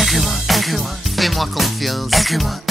Écris-moi, écris-moi, Fais-moi confiance, écris-moi,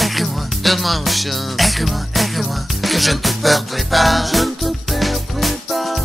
une chance, écris-moi, écris-moi, que je ne te perdrai pas. je ne te perdrai pas,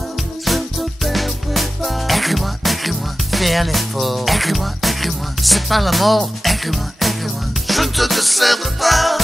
je ne te perdrai pas. Écris-moi, écris-moi, Fais un effort, écris-moi, écris-moi, c'est pas la mort, écris-moi, écris-moi. je ne te décède pas.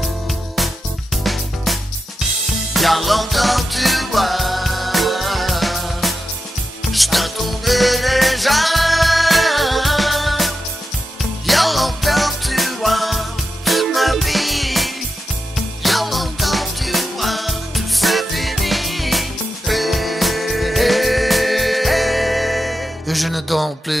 Eh. Je ne dors plus,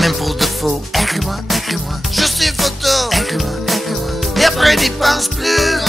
même pour de faux. écris-moi, Je suis photo, et après n'y pense plus.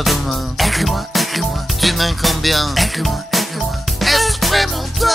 Écris-moi, écris-moi, Demain combien écris-moi, écris-moi. Vraiment toi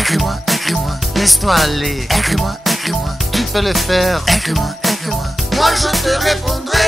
Écris-moi, écris-moi, Laisse-toi aller. écris-moi, écris-moi, Tu peux le faire. écris-moi, écris-moi. Moi je te répondrai.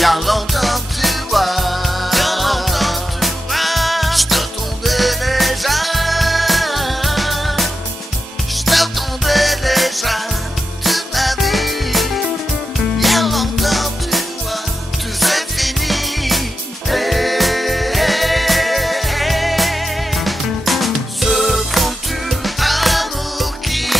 Y'a longtemps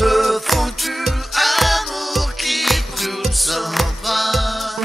ce foutu amour qui brûle s'en va.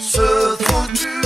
Ce foutu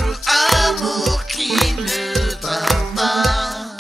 amour qui ne va pas.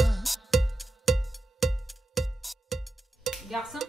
Garçon